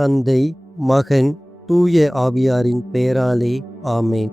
தந்தை மகன் தூய ஆவியாரின் பெயராலே ஆமேன்.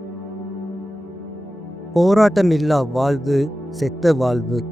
போராட்டமில்லா வாழ்வு செத்த வாழ்வு.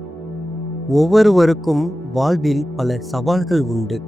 ஒவ்வொருவருக்கும் வாழ்வில் பல சவால்கள் உண்டு.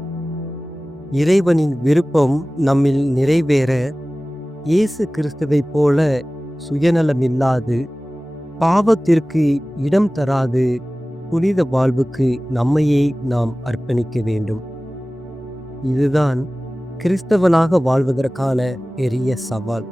இறைவனின் விருப்பம் நம்மில் நிறைவேற இயேசு கிறிஸ்துவைப் போல சுயநலமில்லாது பாவத்திற்கு இடம் தராது புனித வாழ்வுக்கு நம்மையே நாம் அர்ப்பணிக்க வேண்டும். இதுதான் கிறிஸ்தவனாக வாழ்வதற்கான பெரிய சவால்.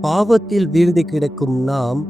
பாவத்தில் வீழ்ந்து கிடக்கும் நாம்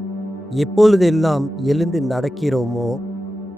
எப்பொழுதெல்லாம் எழுந்து நடக்கிறோமோ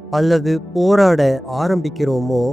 அல்லது போராட ஆரம்பிக்கிறோமோ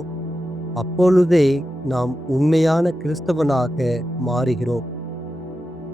அப்பொழுதே நாம் உண்மையான கிறிஸ்தவனாக மாறுகிறோம்.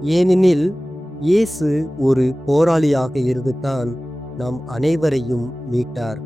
ஏனெனில் இயேசு ஒரு போராளியாக இருந்துதான் நாம் அனைவரையும் மீட்டார்.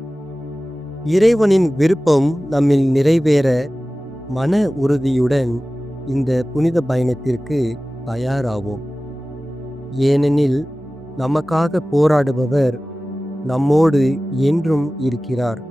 இறைவனின் விருப்பம் நம்மில் நிறைவேற மன உறுதியுடன் இந்த புனித பயணத்திற்கு தயாராவோம். ஏனெனில் நமக்காக போராடுபவர் நம்மோடு என்றும் இருக்கிறார்.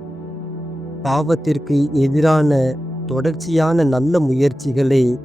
பாவத்திற்கு எதிரான தொடர்ச்சியான நல்ல முயற்சிகளை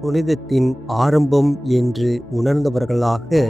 புனிதத்தின் ஆரம்பம் என்று உணர்ந்தவர்களாக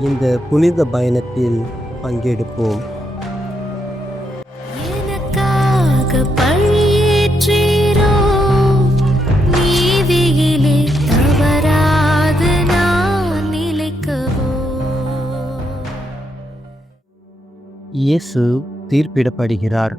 இந்த புனித பயணத்தில் பங்கெடுப்போம். இயேசு தீர்ப்பிடப்படுகிறார்.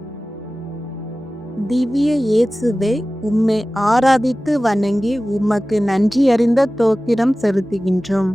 திவ்ய இயேசுவே உம்மை ஆராதித்து வணங்கி உமக்கு நன்றி அறிந்த தோத்திரம் செலுத்துகின்றோம்.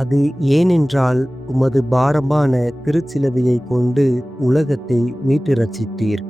அது ஏனென்றால் உமது பாரமான திருச்சிலுவையை கொண்டு உலகத்தை மீட்டு ரசித்தீர்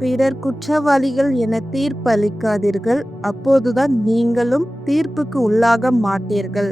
பிறர் குற்றவாளிகள் என தீர்ப்பளிக்காதீர்கள் அப்போதுதான் நீங்களும் தீர்ப்புக்கு உள்ளாக மாட்டீர்கள்.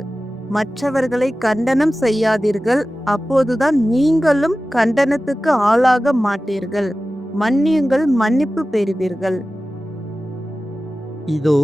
மற்றவர்களை கண்டனம் செய்யாதீர்கள். அப்போதுதான் நீங்களும் கண்டனத்துக்கு ஆளாக மாட்டீர்கள். மன்னியுங்கள் மன்னிப்பு பெறுவீர்கள். இதோ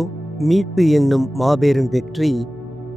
மீட்பு என்னும் மாபெரும் வெற்றி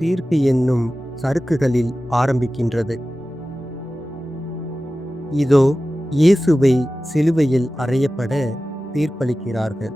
தீர்ப்பு என்னும் சறுக்குகளில் ஆரம்பிக்கின்றது. இதோ இயேசுவை சிலுவையில் அறையப்பட தீர்ப்பளிக்கிறார்கள்.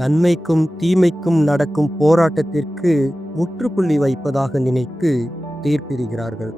நன்மைக்கும் தீமைக்கும் நடக்கும் போராட்டத்திற்கு முற்றுப்புள்ளி வைப்பதாக நினைத்து தீர்ப்பிடுகிறார்கள்.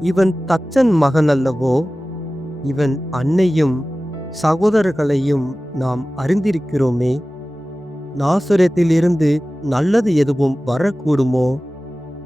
இவன் தச்சன் மகன் அல்லவோ இவன் அன்னையும் சகோதரர்களையும் நாம் அறிந்திருக்கிறோமே. நாசுரத்திலிருந்து நல்லது எதுவும் வரக்கூடுமோ?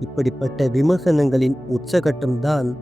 இப்படிப்பட்ட விமர்சனங்களின் உச்சகட்டம்தான்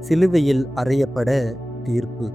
சிலுவையில் அறையப்பட தீர்ப்பு.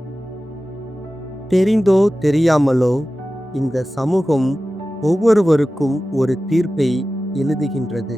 தெரிந்தோ தெரியாமலோ இந்த சமூகம் ஒவ்வொருவருக்கும் ஒரு தீர்ப்பை எழுதுகின்றது.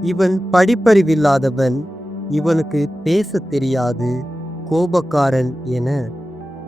இவன் படிப்பறிவில்லாதவன் இவனுக்கு பேசத் தெரியாது கோபக்காரன் என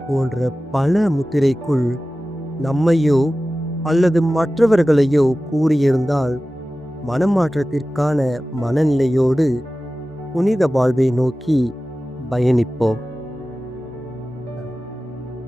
போன்ற பல முத்திரைக்குள் நம்மையோ அல்லது மற்றவர்களையோ கூறியிருந்தால் மனமாற்றத்திற்கான மனநிலையோடு புனித வாழ்வை நோக்கி பயணிப்போம்.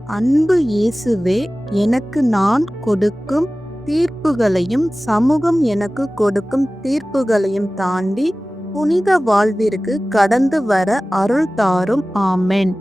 அன்பு இயேசுவே எனக்கு நான் கொடுக்கும் தீர்ப்புகளையும் சமூகம் எனக்கு கொடுக்கும் தீர்ப்புகளையும் தாண்டி புனித வாழ்விற்கு கடந்து வர அருள் தாரும். ஆமென்.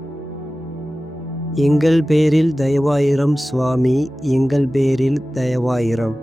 எங்கள் பேரில் தயவாயிரம் சுவாமி எங்கள் பேரில் தயவாயிரம்.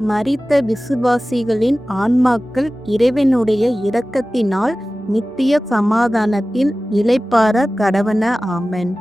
மரித்த விசுவாசிகளின் ஆன்மாக்கள் இறைவனுடைய இரக்கத்தினால் நித்திய சமாதானத்தில் இளைப்பார கடவன. ஆமென்.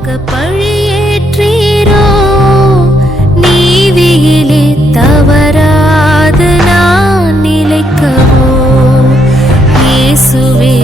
நமக்காக பழியேற்றீரோ? நீதியிலே தவறாது நான் நிலைக்கவோ? இயேசுவே